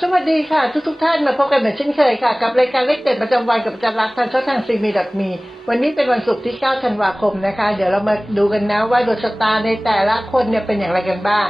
สวัสดีค่ะ ทุกทุกท่านมาพบกันเหมือนเช่นเคยค่ะ กับรายการเลขเด็ดประจำวันกับอาจารย์รักทางช่องทางซีมีดมี วันนี้เป็นวันศุกร์ที่ 9 ธันวาคมนะคะ เดี๋ยวเรามาดูกันนะว่าดวงชะตาในแต่ละคนเนี่ยเป็นอย่างไรกันบ้าง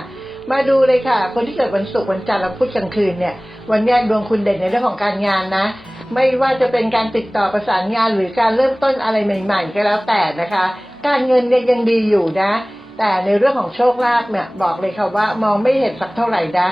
มาดูเลยค่ะ คนที่เกิดวันศุกร์วันจันทร์และพุธกลางคืนเนี่ย วันนี้ดวงคุณเด่นในเรื่องของการงานนะ ไม่ว่าจะเป็นการติดต่อประสานงานหรือการเริ่มต้นอะไรใหม่ ๆ ก็แล้วแต่นะคะ การเงินเนี่ยยังดีอยู่นะ แต่ในเรื่องของโชคลาภเนี่ยบอกเลยค่ะว่ามองไม่เห็นสักเท่าไหร่นะ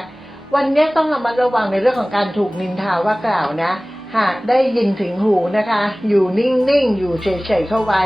วันนี้ต้องระมัดระวังในเรื่องของการถูกนินทาว่ากล่าวนะ หากได้ยินถึงหูนะคะ อยู่นิ่งๆ อยู่เฉยๆเข้าไว้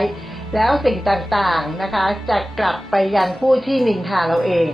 แล้วสิ่งต่างๆนะคะ จะกลับไปยังผู้ที่นินทาเราเอง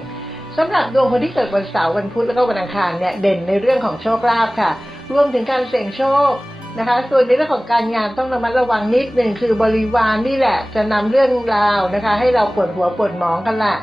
สำหรับดวงคนที่เกิดวันเสาร์วันพุธแล้วก็วันอังคารเนี่ยเด่นในเรื่องของโชคลาภค่ะ รวมถึงการเสี่ยงโชคนะคะ ส่วนในเรื่องของการงานต้องระมัดระวังนิดหนึ่งคือบริวารนี่แหละจะนำเรื่องราวนะคะ ให้เราปวดหัวปวดหมองกันละ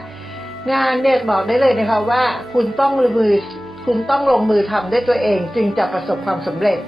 งานเนี่ยบอกได้เลยนะคะว่า คุณต้องลงมือ คุณต้องลงมือทำด้วยตัวเอง จึงจะประสบความสำเร็จ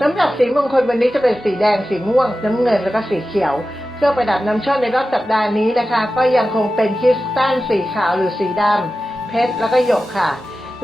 สำหรับสีมงคลวันนี้จะเป็นสีแดง สีม่วง น้ำเงินแล้วก็สีเขียว เครื่องประดับน้ำโชคในรอบสัปดาห์นี้นะคะ ก็ยังคงเป็นคริสตัลสีขาวหรือสีดำเพชรแล้วก็หยกค่ะ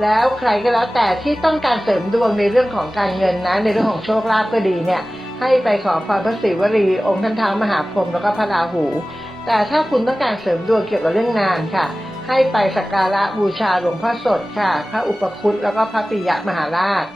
แล้วใครก็แล้วแต่ที่ต้องการเสริมดวงในเรื่องของการเงินนะในเรื่องของโชคลาภก็ดีเนี่ยให้ไปขอพรพระศิวลีองค์ท่านเท้ามหาพรหมแล้วก็พระราหู แต่ถ้าคุณต้องการเสริมดวงเกี่ยวกับเรื่องงานค่ะ ให้ไปสักการะบูชาหลวงพ่อสดค่ะ พระอุปคุตแล้วก็พระปิยะมหาราช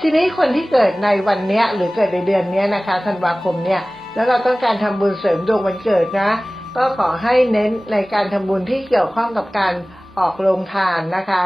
ทีนี้คนที่เกิดในวันเนี้ยหรือเกิดในเดือนเนี้ยนะคะธันวาคมเนี่ยแล้วเราต้องการทำบุญเสริมดวงวันเกิดนะ ก็ขอให้เน้นในการทำบุญที่เกี่ยวข้องกับการออกโรงทานนะคะ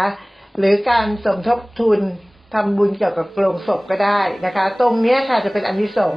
หรือการสมทบทุนทำบุญเกี่ยวกับโรงศพก็ได้นะคะ ตรงเนี้ยค่ะจะเป็นอันที่สง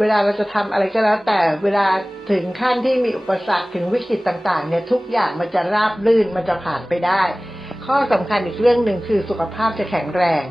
เวลาเราจะทำอะไรก็แล้ว แต่เวลาถึงขั้นที่มีอุปสรรคถึงวิกฤตต่างๆ เนี่ยทุกอย่างมันจะราบรื่นมันจะผ่านไปได้ ข้อสำคัญอีกเรื่องหนึ่งคือสุขภาพจะแข็งแรง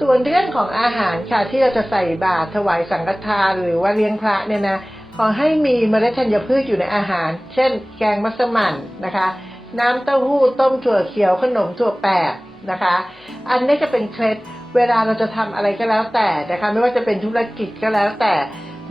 ส่วนเรื่องของอาหารค่ะที่เราจะใส่บาตรถวายสังฆทานหรือว่าเลี้ยงพระเนี่ยนะขอให้มีเมล็ดธัญพืชอยู่ในอาหาร เช่น แกงมัสมั่นนะคะ น้ำเต้าหู้ต้มถั่วเขียวขนมถั่วแปบนะคะ อันนี้จะเป็นเคล็ดเวลาเราจะทำอะไรก็แล้วแต่นะคะไม่ว่าจะเป็นธุรกิจก็แล้วแต่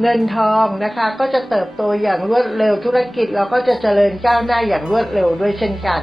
เงินทองนะคะ ก็จะเติบโตอย่างรวดเร็วธุรกิจเราก็จะเจริญก้าวหน้าอย่างรวดเร็วด้วยเช่นกัน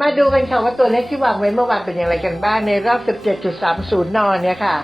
มาดูกันค่ะว่าตัวเลขที่วางไว้เมื่อวานเป็นอย่างไรกันบ้างในรอบ 17.30นเนี่ยค่ะ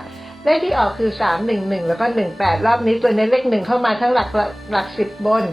เลขที่ออกคือ 311 แล้วก็ 18 รอบนี้ตัวในเลขหนึ่งเข้ามาทั้งหลักหลัก 10 บน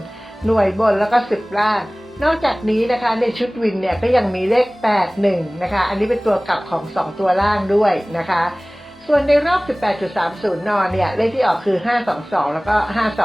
หน่วยบนแล้วก็ 10 ล่าง นอกจากนี้นะคะในชุดวินเนี่ยก็ยังมีเลข 81 นะคะ อันนี้เป็นตัวกลับของ 2 ตัวล่างด้วยนะคะ ส่วนในรอบ 18.30นเนี่ย เลขที่ออกคือ 522 แล้วก็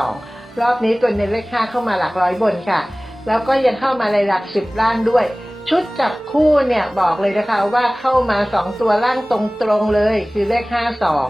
52 รอบนี้ตัวในเลข 5 เข้ามาหลักร้อยบนค่ะ แล้วก็ยังเข้ามาในหลัก 10 ล่างด้วย ชุดจับคู่เนี่ยบอกเลยนะคะว่าเข้ามา 2 ตัวล่างตรงๆเลยคือเลข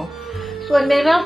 52 ส่วนในรอบ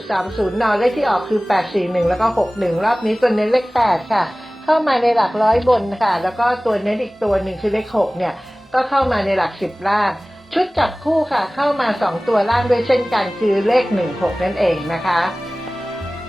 19.30นเลขที่ออกคือ 841 แล้วก็ 61 รอบนี้ตัวเน้นเลข 8 ค่ะ เข้ามาในหลักร้อยบนค่ะ แล้วก็ตัวเน้นอีกตัวหนึ่งคือเลข 6 เนี่ย ก็เข้ามาในหลัก 10 ล่าง ชุดจับคู่ค่ะ เข้ามา 2 ตัวล่างด้วยเช่นกันคือเลข 16 นั่นเองนะคะ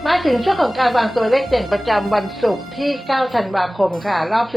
มาถึงช่วงของการวางตัวเลขเด่นประจำวันศุกร์ที่ 9 ธันวาคมค่ะ รอบ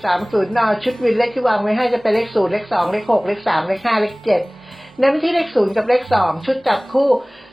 17.30 น ชุดวินเลขที่วางไว้ให้จะเป็นเลข 0 เลข 2 เลข 6 เลข 3 เลข 5 เลข 7 เน้นที่เลข 0 กับเลข 2 ชุดจับคู่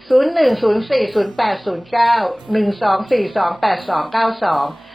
01 04 08 09 12 42 82 92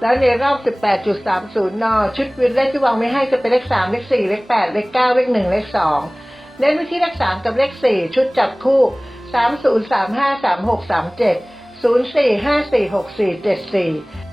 แล้วในรอบ 18.30 น ชุดวินเลขที่วางไว้ให้จะเป็นเลข 3 เลข 4 เลข 8 เลข 9 เลข 1 เลข 2 เน้นไปที่เลข 3 กับเลข 4 ชุดจับคู่ 30 35 36 37 04 54 64 74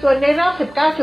ส่วนในรอบ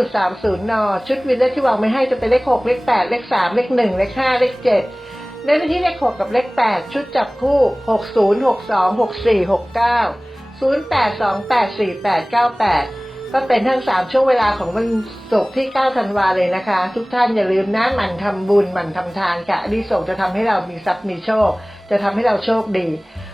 19.30 น ชุดวินเลขที่วางไว้ให้จะเป็นเลข 6 เลข 8 เลข 3 เลข 1 เลข 5 เลข 7 เน้นที่เลข6กับเลข 8 ชุดจับคู่ 60 62 64 69 08 28 48 98 ก็เป็นทั้ง 3 ช่วงเวลาของวันศุกร์ที่ 9 ธันวาเลยนะคะ ทุกท่านอย่าลืมนะหมั่นทำบุญหมั่นทำทานค่ะอดีส่งจะทำให้เรามีทรัพย์มีโชค จะทำให้เราโชคดี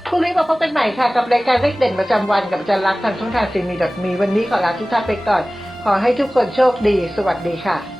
พรุ่งนี้มาพบกันใหม่ค่ะ กับรายการเลขเด่นประจำวันกับอาจารย์รักทางช่องทางซีมีดอทมีวันนี้ขอลาทุกท่านไปก่อน ขอให้ทุกคนโชคดี สวัสดีค่ะ